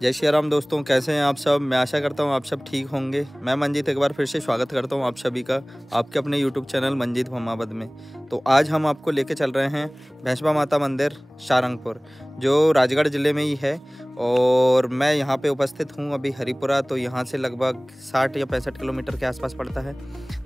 जय श्री राम दोस्तों, कैसे हैं आप सब? मैं आशा करता हूँ आप सब ठीक होंगे। मैं मंजीत एक बार फिर से स्वागत करता हूँ आप सभी का आपके अपने यूट्यूब चैनल मंजीत भमावद में। तो आज हम आपको लेके चल रहे हैं भैंसबा माता मंदिर, सारंगपुर, जो राजगढ़ ज़िले में ही है। और मैं यहाँ पे उपस्थित हूँ अभी हरिपुरा तो यहाँ से लगभग साठ या पैंसठ किलोमीटर के आसपास पड़ता है।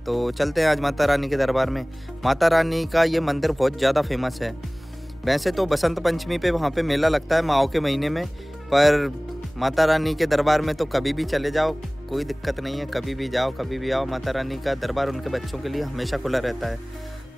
तो चलते हैं आज माता रानी के दरबार में। माता रानी का ये मंदिर बहुत ज़्यादा फ़ेमस है। वैसे तो बसंत पंचमी पे वहाँ पे मेला लगता है माओ के महीने में, पर माता रानी के दरबार में तो कभी भी चले जाओ, कोई दिक्कत नहीं है, कभी भी जाओ, कभी भी आओ। माता रानी का दरबार उनके बच्चों के लिए हमेशा खुला रहता है।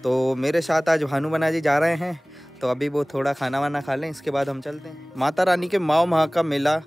तो मेरे साथ आज भानु बना जी जा रहे हैं तो अभी वो थोड़ा खाना वाना खा लें, इसके बाद हम चलते हैं। माता रानी के माओ माह का मेला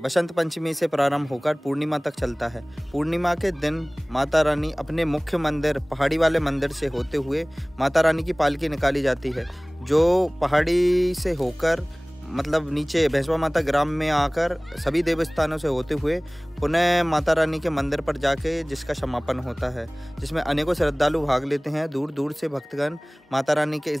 बसंत पंचमी से प्रारंभ होकर पूर्णिमा तक चलता है। पूर्णिमा के दिन माता रानी अपने मुख्य मंदिर, पहाड़ी वाले मंदिर से होते हुए माता रानी की पालकी निकाली जाती है, जो पहाड़ी से होकर मतलब नीचे भैंसवा माता ग्राम में आकर सभी देवस्थानों से होते हुए पुनः माता रानी के मंदिर पर जाके जिसका समापन होता है, जिसमें अनेकों श्रद्धालु भाग लेते हैं दूर दूर से भक्तगण माता रानी के इस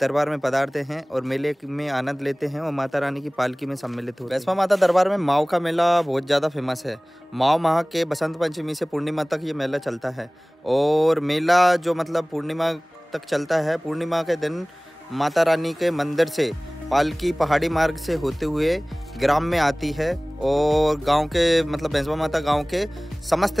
दरबार में पधारते हैं और मेले में आनंद लेते हैं और माता रानी की पालकी में सम्मिलित होते हैं। भैंसवा माता दरबार में माओ का मेला बहुत ज़्यादा फ़ेमस है। माओ माह के बसंत पंचमी से पूर्णिमा तक ये मेला चलता है और मेला जो मतलब पूर्णिमा तक चलता है, पूर्णिमा के दिन माता रानी के मंदिर से पालकी पहाड़ी मार्ग से होते हुए ग्राम में आती है और गाँव के मतलब भैंसवा माता गाँव के समस्त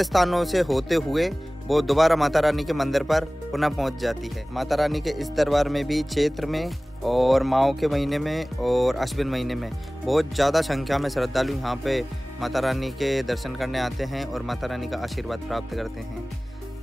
स्थानों से होते हुए वो दोबारा माता रानी के मंदिर पर पुनः पहुँच जाती है। माता रानी के इस दरबार में भी क्षेत्र में और माओ के महीने में और अश्विन महीने में बहुत ज़्यादा संख्या में श्रद्धालु यहाँ पे माता रानी के दर्शन करने आते हैं और माता रानी का आशीर्वाद प्राप्त करते हैं।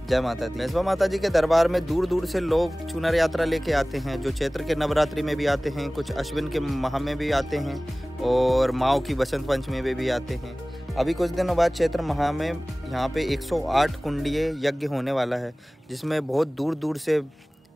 जय माता दी। मेजबा माता जी के दरबार में दूर दूर से लोग चुनर यात्रा लेके आते हैं, जो चैत्र के नवरात्रि में भी आते हैं, कुछ अश्विन के माह में भी आते हैं, और माओ की बसंत पंचमी में भी आते हैं। अभी कुछ दिनों बाद चैत्र माह में यहाँ पे 108 कुंडीय यज्ञ होने वाला है, जिसमें बहुत दूर दूर से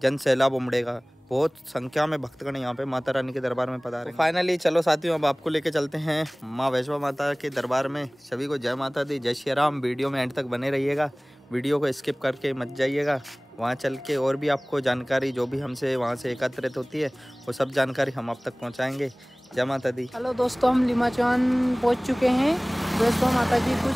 जन सैलाब उमड़ेगा। बहुत संख्या में भक्तगण यहाँ पे माता रानी के दरबार में पधारे तो फाइनली चलो साथियों, अब आपको लेके चलते हैं माँ वैष्णव माता के दरबार में। सभी को जय माता दी, जय श्री राम। वीडियो में एंड तक बने रहिएगा। वीडियो को स्किप करके मत जाइएगा। वहाँ चल के और भी आपको जानकारी जो भी हमसे वहाँ से एकत्रित होती है वो सब जानकारी हम आप तक पहुँचाएँगे। जय माता दी। हेलो दोस्तों हम लिमाचौन पहुँच चुके हैं। दोस्तों माता जी कुछ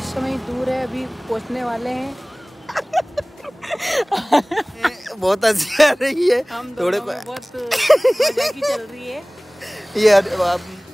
समय दूर है अभी पहुँचने वाले हैं। बहुत अच्छी आ रही है। हम थोड़े बहुत की चल रही है। ये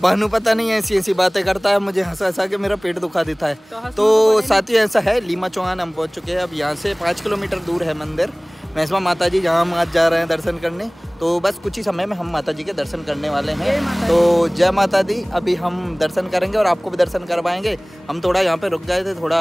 भानु पता नहीं ऐसी ऐसी बातें करता है मुझे हंसा हंसा के मेरा पेट दुखा देता है। तो तो। साथ ही ऐसा है लीमा चौहान हम पहुँच चुके हैं अब यहाँ से पाँच किलोमीटर दूर है मंदिर। मैसमा माता जी जहाँ हम आज जा रहे हैं दर्शन करने तो बस कुछ ही समय में हम माता जी के दर्शन करने वाले हैं। तो जय माता दी अभी हम दर्शन करेंगे और आपको भी दर्शन करवाएँगे। हम थोड़ा यहाँ पे रुक गए थे थोड़ा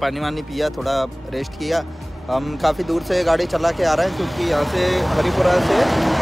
पानी वानी पिया थोड़ा रेस्ट किया। हम काफ़ी दूर से गाड़ी चला के आ रहे हैं क्योंकि यहाँ से हरिपुरा से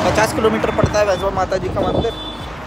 50 किलोमीटर पड़ता है वैष्णो माता जी का मंदिर।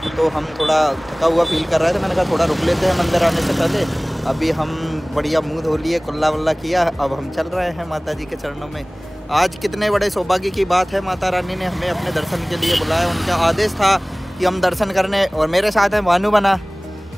तो हम थोड़ा थका हुआ फील कर रहे थे। मैंने कहा थोड़ा रुक लेते हैं मंदिर आने से पहले। अभी हम बढ़िया मुँह धो लिए कुल्ला वल्ला किया अब हम चल रहे हैं माता जी के चरणों में। आज कितने बड़े सौभाग्य की बात है। माता रानी ने हमें अपने दर्शन के लिए बुलाया। उनका आदेश था कि हम दर्शन करने और मेरे साथ हैं भानु बना।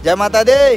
जय माता दी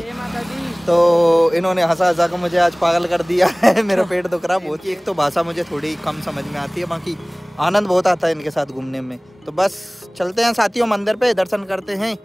तो इन्होंने हंसा हंसा कर मुझे आज पागल कर दिया है। मेरा पेट दुख रहा बहुत ही एक तो भाषा मुझे थोड़ी कम समझ में आती है बाकी आनंद बहुत आता है इनके साथ घूमने में। तो बस चलते हैं साथियों, मंदिर पे, दर्शन करते हैं।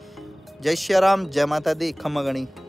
जय श्री राम, जय माता दी खमगणी बंद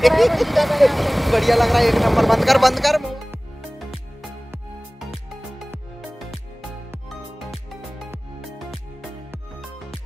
बढ़िया लग रहा है, एक नंबर। बंद कर बंद कर।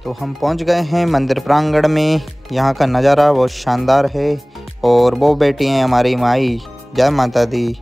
तो हम पहुँच गए हैं मंदिर प्रांगण में। यहाँ का नज़ारा बहुत शानदार है और वो बेटी हैं हमारी माई। जय माता दी।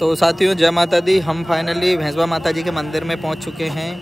तो साथियों, जय माता दी। हम फाइनली भैंसवा माता जी के मंदिर में पहुँच चुके हैं।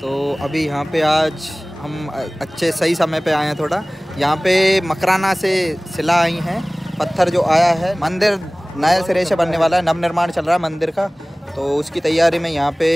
तो अभी यहाँ पे आज हम अच्छे, सही समय पे आए हैं थोड़ा। यहाँ पे मकराना से सिला आई हैं। पत्थर जो आया है, मंदिर नए सिरे से बनने वाला है नव निर्माण चल रहा है मंदिर का। तो उसकी तैयारी में यहाँ पे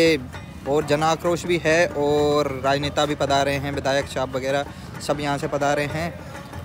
और जन आक्रोश भी है और राजनेता भी पधारे हैं, विधायक साहब वगैरह सब यहाँ से पधारे हैं।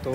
तो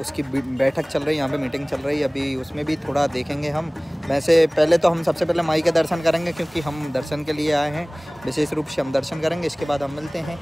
उसकी बैठक चल रही है, यहाँ पे मीटिंग चल रही है। अभी उसमें भी थोड़ा देखेंगे हम। वैसे पहले तो हम सबसे पहले माई के दर्शन करेंगे, क्योंकि हम दर्शन के लिए आए हैं। विशेष रूप से हम दर्शन करेंगे, इसके बाद हम मिलते हैं।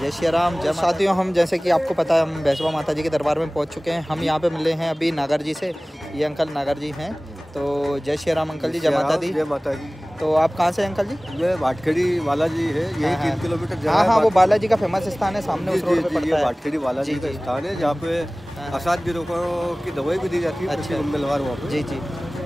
जय श्री राम, जय साथियों, हम जैसे कि आपको पता है, हम वैष्णवा माता जी के दरबार में पहुँच चुके हैं। हम यहाँ पर मिले हैं अभी नागर जी से। ये अंकल नागर जी हैं। तो जय श्री राम अंकल जी जय माता दी। जय माता जी तो आप कहाँ से हैं अंकल जी? ये भाटखेड़ी बालाजी है यही हाँ, हाँ। तीन किलोमीटर हाँ है वो बालाजी का फ़ेमस स्थान है सामने उस रोड पे पड़ता है। भाटखेड़ी बालाजी जी, का स्थान है जहाँ पे हाँ। असाध्य रोगों की दवाई भी दी जाती है अच्छा। मंगलवार वहाँ पे। जी जी।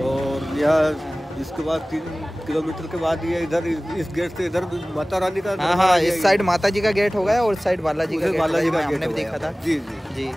और यहाँ इसके बाद तीन किलोमीटर के बाद ये इधर इस गेट से इधर माता रानी का हाँ हाँ इस साइड माता जी का गेट होगा और साइड बालाजी का बालाजी का हमने भी देखा था। जी जी। जी।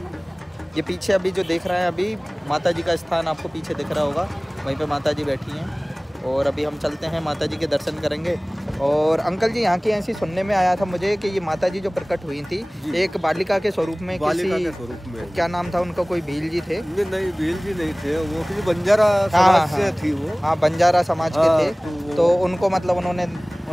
ये पीछे अभी जो देख रहे हैं अभी माता जी का स्थान आपको पीछे दिख रहा होगा। वहीं पे माता जी बैठी हैं। और अभी हम चलते हैं माता जी के दर्शन करेंगे। और अंकल जी यहाँ की ऐसी सुनने में आया था मुझे कि ये माता जी जो प्रकट हुई थी एक बालिका के स्वरूप में बालिका के स्वरूप में। क्या नाम था उनका? कोई भील जी थे? नहीं नहीं भील जी नहीं थे। वो किसी बंजारा हाँ, समाज हाँ। से थी वो। हाँ बंजारा समाज हाँ, के थे। तो तो उनको मतलब उन्होंने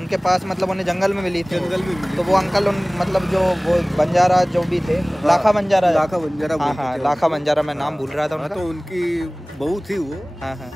उनके पास मतलब उन्हें जंगल में मिली थी। जंगल में मिली तो वो अंकल उन मतलब जो वो बंजारा जो भी थे हाँ, लाखा बंजारा। हाँ, लाखा बंजारा हाँ हाँ लाखा बंजारा मैं नाम हाँ, भूल रहा था हाँ, उनका। तो उनकी बहू थी वो। हाँ हाँ।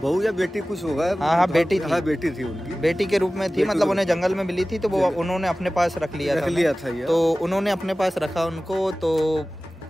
बहू या बेटी कुछ होगा? हाँ, हाँ, बेटी थी। हाँ बेटी थी उनकी। बेटी के रूप में थी मतलब उन्हें जंगल में मिली थी तो वो उन्होंने अपने पास रख लिया रख लिया था तो उन्होंने अपने पास रखा उनको तो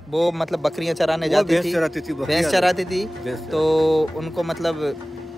वो मतलब बकरियाँ चराने जाती थी। चराती थी भैंस चराती थी। तो उनको मतलब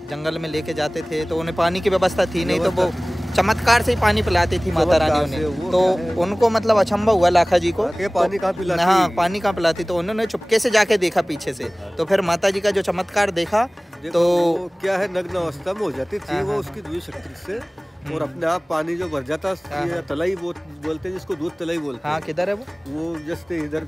जंगल में लेके जाते थे तो उन्हें पानी की व्यवस्था थी नहीं तो वो चमत्कार से ही पानी पिलाती थी माता रानी उन्हें तो उनको मतलब अचंबा हुआ लाखा जी को। ये पानी कहाँ पिलाती? हाँ पानी कहाँ पिलाती? तो उन्होंने चुपके से जाके देखा पीछे से। तो फिर माता जी का जो चमत्कार देखा तो क्या है नग्न अवस्था में हो जाती थी हाँ, वो हाँ। उसकी दुई शक्ति से। और अपने आप पानी जो भर जाता हाँ, ये तलाई वो बोलते हैं जिसको दूध तलाई बोलते हाँ हैं। किधर है वो? वो जस्ट इधर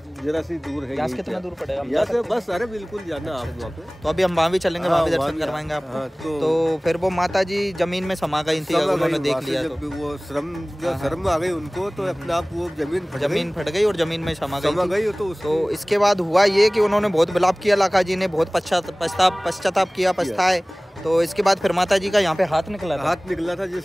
जरा सी दूर है यहाँ से कितना दूर पड़ेगा? यहाँ से बस अरे बिल्कुल जाना आप वहाँ पे। तो अभी हम वहाँ भी चलेंगे हाँ, वहाँ भी दर्शन करवाएँगे आपको। हाँ, तो- तो फिर वो माता जी ज़मीन में समा गई थी उन्होंने देख लिया तो। वो श्रम हाँ, हाँ। शर्म आ गई उनको तो अपने आप वो ज़मीन फट ज़मीन फट गई और ज़मीन में समा गई गई तो तो इसके बाद हुआ ये की उन्होंने बहुत विलाप किया लाखा जी ने बहुत पश्चाताप पश्चाताप किया। पछताए। तो इसके बाद फिर माता जी का यहाँ पे हाथ निकला था। हाथ निकला था जिस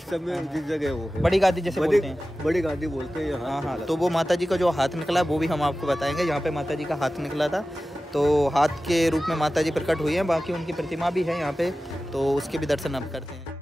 समय जिस जगह वो है। बड़ी गादी जैसे बड़ी बोलते हैं। बड़ी गादी बोलते हैं हाँ हाँ तो वो माता जी का जो हाथ निकला वो भी हम आपको बताएँगे। यहाँ पे माता जी का हाथ निकला था। तो हाथ के रूप में माता जी प्रकट हुई है बाकी उनकी प्रतिमा भी है यहाँ पे। तो उसके भी दर्शन आप करते हैं।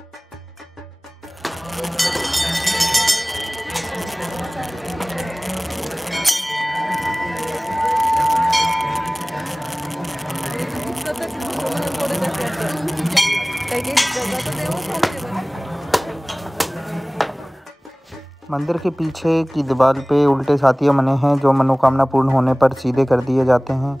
मंदिर के पीछे की दीवार पे उल्टे सातिया बने हैं, जो मनोकामना पूर्ण होने पर सीधे कर दिए जाते हैं,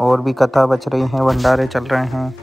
और भी कथा बच रही हैं, भंडारे चल रहे हैं।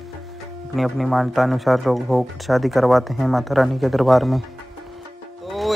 अपनी अपनी मान्यता अनुसार लोग भोग प्रसादी करवाते हैं माता रानी के दरबार में।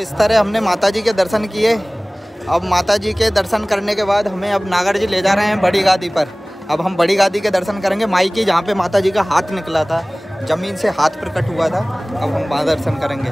इस तरह हमने माता जी के दर्शन किए। अब माता जी के दर्शन करने के बाद हमें अब नागर जी ले जा रहे हैं बड़ी गादी पर। अब हम बड़ी गादी के दर्शन करेंगे। माई की जहाँ पे माता जी का हाथ निकला था, ज़मीन से हाथ प्रकट हुआ था, अब हम वहाँ दर्शन करेंगे।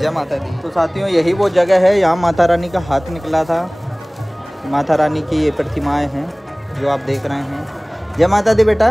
जय माता दी तो साथियों, यही वो जगह है, यहाँ माता रानी का हाथ निकला था। माता रानी की ये प्रतिमाएँ हैं, जो आप देख रहे हैं। जय माता दी बेटा।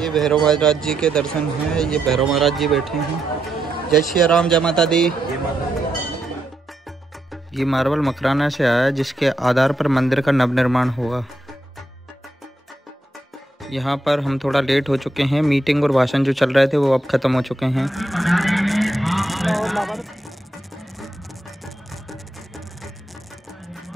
ये भैरव महाराज जी के दर्शन हैं, ये भैरव महाराज जी बैठे हैं। जय श्री राम, जय माता दी ये मार्बल मकराना से आया जिसके आधार पर मंदिर का नवनिर्माण होगा यहाँ पर हम थोड़ा लेट हो चुके हैं। मीटिंग और भाषण जो चल रहे थे, वो अब ख़त्म हो चुके हैं।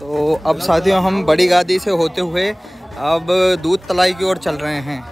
तो अब साथियों, हम बड़ी गादी से होते हुए अब दूध तलाई की ओर चल रहे हैं।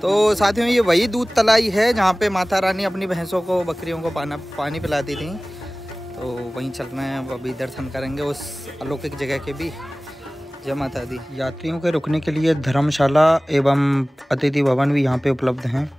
तो साथियों, ये वही दूध तलाई है जहाँ पे माता रानी अपनी भैंसों को, बकरियों को पाना, पानी पिलाती थी। तो वहीं चल रहे हैं, अब अभी दर्शन करेंगे उस अलौकिक जगह के भी जय माता दी। यात्रियों के रुकने के लिए धर्मशाला एवं अतिथि भवन भी यहाँ पे उपलब्ध हैं।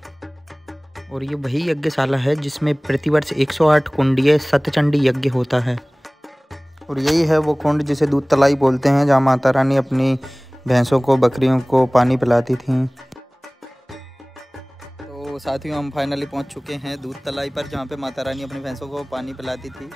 और ये वही यज्ञशाला है जिसमें प्रतिवर्ष 108 कुंडीय सतचंडी यज्ञ होता है। और यही है वो कुंड जिसे दूध तलाई बोलते हैं, जहाँ माता रानी अपनी भैंसों को, बकरियों को पानी पिलाती थी। साथियों, हम फाइनली पहुँच चुके हैं दूध तलाई पर, जहाँ पे माता रानी अपनी भैंसों को पानी पिलाती थी।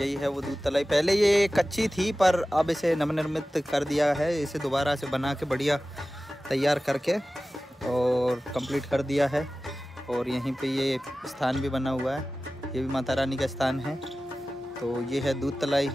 यही है वो दूध तलाई। पहले ये कच्ची थी, पर अब इसे नवनिर्मित कर दिया है। इसे दोबारा से बना के बढ़िया तैयार करके और कंप्लीट कर दिया है। और यहीं पे ये स्थान भी बना हुआ है। ये भी माता रानी का स्थान है। तो ये है दूध तलाई।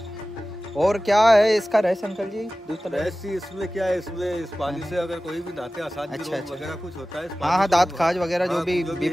और क्या है इसका रहस्य अंकल जी? तलाई ऐसी इसमें क्या है? इसमें इस पानी से अगर कोई भी नहाते आसान अच्छा, अच्छा। वगैरह कुछ होता है हाँ हाँ दांत खाज वगैरह जो हाँ, भी हाँ, होती हैं।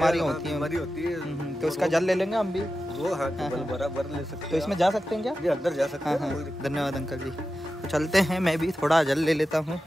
बीमारी होती है। तो इसका जल ले लेंगे हम भी? वो हाँ तो भरा भर ले सकते तो इसमें जा सकते हैं क्या? अंदर जा सकते हाँ हैं हाँ। धन्यवाद अंकल जी। तो चलते हैं मैं भी थोड़ा जल ले लेता हूँ।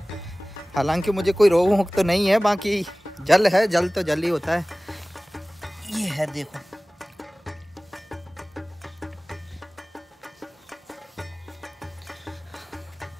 हालाँकि मुझे कोई रोग वोग तो नहीं है बाकी जल है जल तो जल ही होता है। ये है देखो।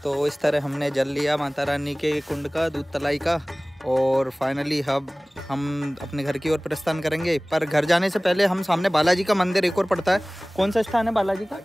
तो इस तरह हमने जल लिया माता रानी के कुंड का, दूध तलाई का और फाइनली अब हम अपने घर की ओर प्रस्थान करेंगे। पर घर जाने से पहले हम सामने बालाजी का मंदिर एक और पड़ता है। कौन सा स्थान है बालाजी का?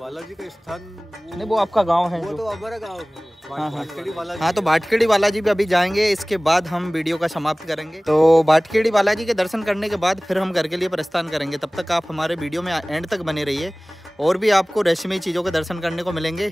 बालाजी का स्थान वो- नहीं वो आपका गाँव है वो तो हमारा गाँव है। हाँ, हाँ। हाँ तो भाटखेड़ी बालाजी भी अभी जाएँगे। इसके बाद हम वीडियो का समाप्त करेंगे। तो भाटखेड़ी बालाजी के दर्शन करने के बाद फिर हम घर के लिए प्रस्थान करेंगे। तब तक आप हमारे वीडियो में एंड तक बने रहिए। और भी आपको रेशमी चीज़ों के दर्शन करने को मिलेंगे।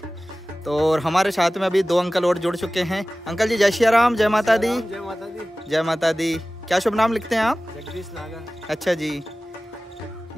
तो और हमारे साथ में अभी दो अंकल और जुड़ चुके हैं। अंकल जी जय श्री राम जय माता दी। जय माता दी। जय माता दी। क्या शुभ नाम लिखते हैं आप? जगदीश नागर। अच्छा जी।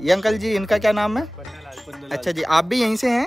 ये अंकल जी इनका क्या नाम है? अच्छा जी आप भी यहीं से हैं?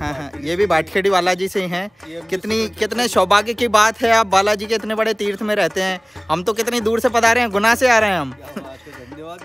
हाँ हाँ ये भी बाटखेड़ी बालाजी से ही हैं। कितनी कितने सौभाग्य की बात है आप बालाजी के इतने बड़े तीर्थ में रहते हैं। हम तो कितनी दूर से पधारे हैं गुना से आ रहे हैं हम। क्या बात है धन्यवाद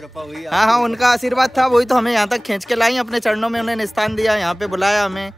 कृपा हुई हाँ हाँ उनका आशीर्वाद था वही तो हमें यहाँ तक खींच के लाई अपने चरणों में उन्होंने स्थान दिया यहाँ पे बुलाया हमें।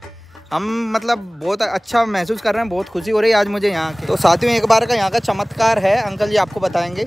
हम मतलब बहुत अच्छा महसूस कर रहे हैं बहुत खुशी हो रही है आज मुझे यहाँ की। तो साथियों एक बार का यहाँ का चमत्कार है अंकल जी आपको बताएँगे।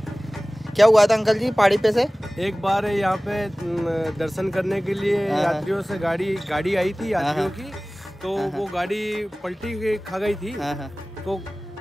क्या हुआ था अंकल जी पहाड़ी पे से? एक बार यहाँ पे दर्शन करने के लिए हाँ। यात्रियों से गाड़ी गाड़ी आई थी यात्रियों हाँ। की। तो वो गाड़ी पलटी के- खा गई थी। हाँ हाँ। तो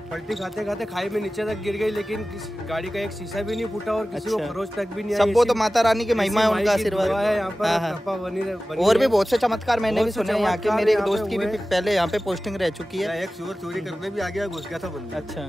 पलटी खाते खाते खाई में नीचे तक गिर गई लेकिन किस गाड़ी का एक शीशा भी नहीं फूटा और किसी को अच्छा। खरोच तक भी नहीं आई सब वो तो माता रानी की महिमा है उनका की दुआ है यहाँ पर हाँ, हाँ। और भी बहुत से चमत्कार मैंने भी सुने यहाँ के मेरे एक दोस्त की भी पहले यहाँ पे पोस्टिंग रह चुकी है। एक चोर चोरी करने भी आ गया घुस गया था मंदिर अच्छा।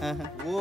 हाँ हाँ। वो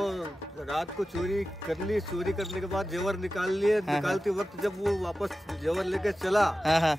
रात को चोरी कर ली चोरी करने के बाद जेवर निकाल लिए। हाँ। निकालते वक्त जब वो वापस जेवर लेके चला हाँ हाँ।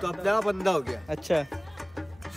तो अपने आप बंदा हो गया। अच्छा।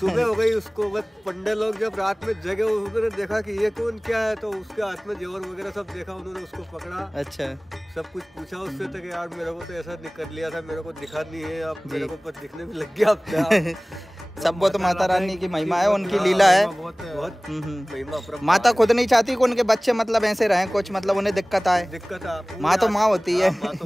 सुबह हो गई उसको बस पंडे लोग जब रात में जगे उन्होंने देखा कि ये कौन क्या है? तो उसके हाथ में जेवर वगैरह सब देखा उन्होंने उसको पकड़ा। अच्छा। सब कुछ पूछा उससे तक यार मेरे को तो ऐसा कर लिया था मेरे को दिखा नहीं है आप मेरे को पर दिखने में लग गया। सब वो तो माता रानी की महिमा है उनकी लीला है। बहुत बहुत हम्म, माता खुद नहीं चाहती कि उनके बच्चे मतलब ऐसे रहें कुछ मतलब उन्हें दिक्कत आए। दिक्कत माँ तो माँ होती है। तो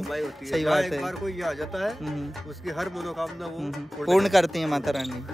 होती है। सही बात है। कोई आ जाता है हम्म, उसकी हर मनोकामना वो हम्म, पूर्ण पूर्ण करती है। माता रानी।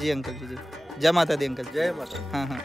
जी अंकल जी जी। जय माता दी अंकल जय माता हाँ हाँ।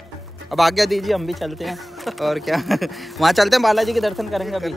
अब आज्ञा दीजिए हम भी चलते हैं। और क्या? वहाँ चलते हैं बालाजी के दर्शन करेंगे अभी।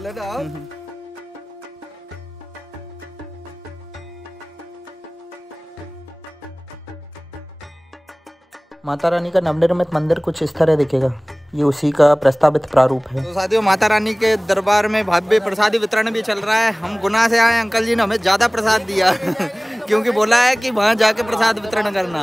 माता रानी का नवनिर्मित मंदिर कुछ इस तरह दिखेगा। ये उसी का प्रस्तावित प्रारूप है। तो साथियों माता रानी के दरबार में भव्य प्रसादी वितरण भी चल रहा है। हम गुना से आए अंकल जी ने हमें ज़्यादा प्रसाद दिया, क्योंकि बोला है कि वहाँ जाके प्रसाद वितरण करना।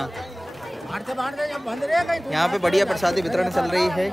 यहाँ पे बढ़िया प्रसादी वितरण चल रही है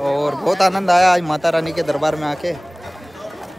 और बहुत आनंद आया आज माता रानी के दरबार में आके।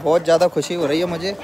बहुत ज़्यादा खुशी हो रही है मुझे।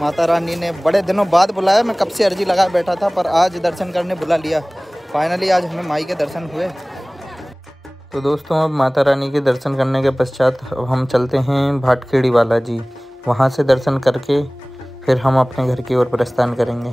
माता रानी ने बड़े दिनों बाद बुलाया, मैं कब से अर्जी लगा बैठा था, पर आज दर्शन करने बुला लिया। फाइनली आज हमें माई के दर्शन हुए। तो दोस्तों अब माता रानी के दर्शन करने के पश्चात अब हम चलते हैं भाटखेड़ी बालाजी। वहाँ से दर्शन करके फिर हम अपने घर की ओर प्रस्थान करेंगे।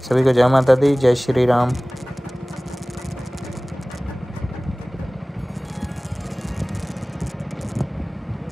सभी को जय माता दी जय श्री राम।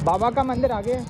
बाबा का मंदिर आगे है।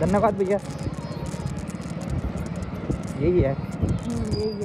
धन्यवाद भैया। यही है।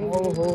ओहो।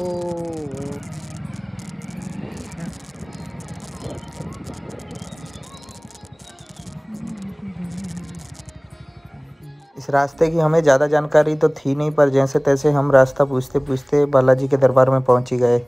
इस रास्ते की हमें ज़्यादा जानकारी तो थी नहीं, पर जैसे तैसे हम रास्ता पूछते पूछते बालाजी के दरबार में पहुँच ही गए।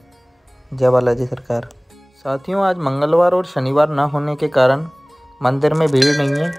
जय बालाजी सरकार। साथियों, आज मंगलवार और शनिवार ना होने के कारण मंदिर में भीड़ नहीं है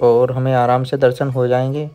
और हमें आराम से दर्शन हो जाएँगे।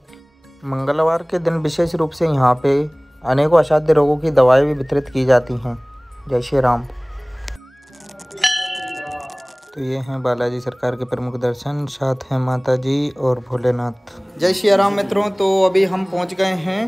मंगलवार के दिन विशेष रूप से यहाँ पे अनेकों असाध्य रोगों की दवाएँ भी वितरित की जाती हैं। जय श्री राम। तो ये हैं बालाजी सरकार के प्रमुख दर्शन साथ हैं माता जी और भोलेनाथ। जय श्री राम मित्रों तो अभी हम पहुँच गए हैं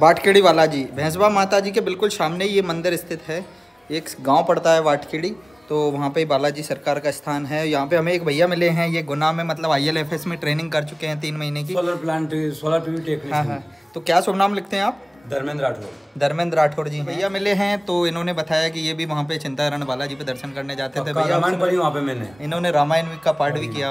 वाटखेड़ी बालाजी। भैंसवा माता जी के बिल्कुल सामने ये मंदिर स्थित है। एक गाँव पड़ता है वाटखेड़ी तो वहाँ पे बालाजी सरकार का स्थान है। यहाँ पे हमें एक भैया मिले हैं ये गुना में मतलब आईएलएफएस में ट्रेनिंग कर चुके हैं तीन महीने की। सोलर प्लांट सोलर पीवी हाँ हाँ। तो क्या शुभ नाम लिखते हैं आप? धर्मेंद्र राठौर। धर्मेंद्र राठौर जी भैया मिले हैं तो इन्होंने बताया कि ये भी वहाँ पे चिंतारण बालाजी पे दर्शन करने जाते थे भैया। रामायण पढ़ी वहाँ पे मैंने। इन्होंने रामायण का पाठ भी किया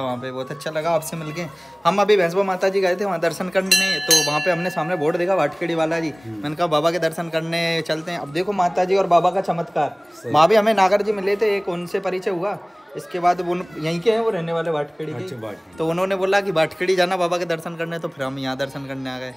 वहाँ पे बहुत अच्छा लगा आपसे मिलके। हम अभी भैंसबा माता जी गए थे वहाँ दर्शन करने तो वहाँ पे हमने सामने बोर्ड देखा वाटखेड़ी वाला जी मैंने कहा बाबा के दर्शन करने चलते हैं। अब देखो माता जी और बाबा का चमत्कार। वहाँ भी हमें नागर जी मिले थे एक उनसे परिचय हुआ। इसके बाद वो यहीं के हैं वो रहने वाले वाटखेड़ी के। तो उन्होंने बोला कि वाटखेड़ी जाना बाबा के दर्शन करने तो फिर हम यहाँ दर्शन करने आ गए।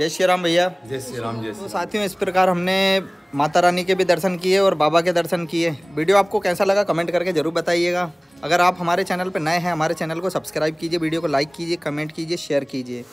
जय श्री राम भैया। जय श्री राम जय तो साथियों इस प्रकार हमने माता रानी के भी दर्शन किए और बाबा के दर्शन किए। वीडियो आपको कैसा लगा कमेंट करके ज़रूर बताइएगा। अगर आप हमारे चैनल पर नए हैं हमारे चैनल को सब्सक्राइब कीजिए वीडियो को लाइक कीजिए कमेंट कीजिए शेयर कीजिए।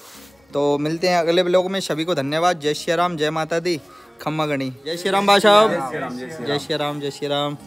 तो मिलते हैं अगले ब्लॉग में। सभी को धन्यवाद। जय श्री राम जय माता दी। खम्मा गणी। जय श्री राम बादशाह जय श्री राम जय श्री राम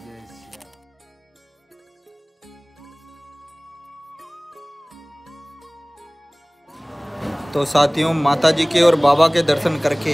तो साथियों माता जी के और बाबा के दर्शन करके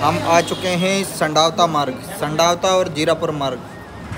हम आ चुके हैं संडावता मार्ग संडावता और जीरापुर मार्ग।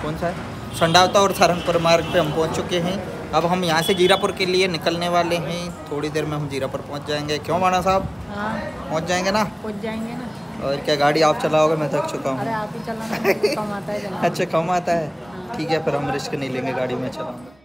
कौन सा है? संडावता और सहारनपुर मार्ग पे हम पहुँच चुके हैं। अब हम यहाँ से जीरापुर के लिए निकलने वाले हैं। थोड़ी देर में हम जीरापुर पहुँच जाएँगे। क्यों माना साहब? हाँ। पहुँच जाएँगे ना? पहुँच जाएँगे ना। और क्या गाड़ी आप चलाओगे? मैं थक चुका हूँ। चलाना कम आता है अच्छा कम आता है। ठीक है फिर हम रिस्क नहीं लेंगे गाड़ी में चलाऊँगा।